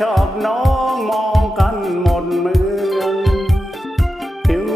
ชอบน้องมองกันหมดเมืองผิว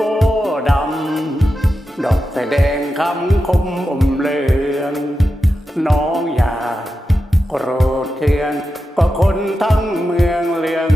ก็ดำ ดอกแสดงคำคมอมเลือง น้องอย่าโกรธเทือนก็คนทั้งเมืองเลือง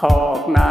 ขอกนา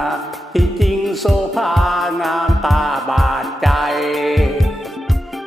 ที่จริงโซภางามตาบาดใจ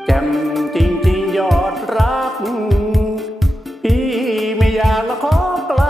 แจ่มจริงๆยอดรัก พี่ไม่อยากละขอไกล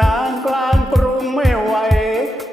นางกลางกรุงไม่ไหว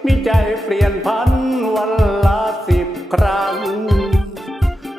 มีใจเปลี่ยนพันวันละสิบครั้ง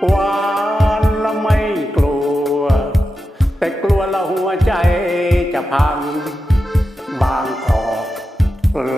หวานละไม่กลัว แต่กลัวละหัวใจจะพัง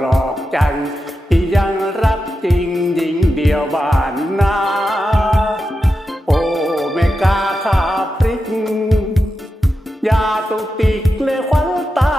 หลอกจังยังรักจริงหญิงเดียวบ้านนาโอ้ไม่กล้าขาพริกยาตุกติกเลยควันตา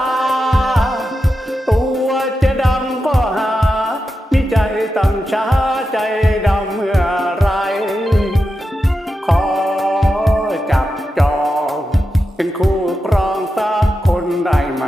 ตัวจะดำก็หามีใจต่ำช้าใจดำเมื่อไร ขอจับจองเป็นคู่ครองสักคนได้ไหม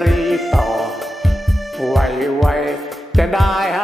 รีบตอบ จะได้หา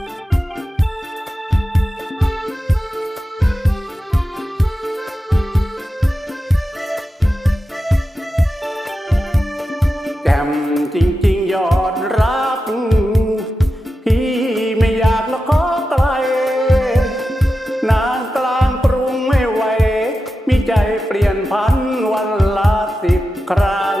ครั้ง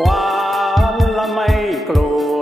หวานละไม่กลัว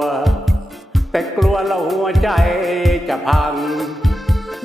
แต่กลัวละหัวใจจะพัง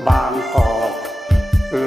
บางกอก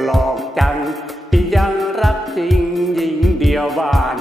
หลอกจังที่ยังรักจริงหญิงเดียวบ้าน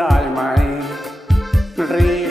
ได้ไหมรีบ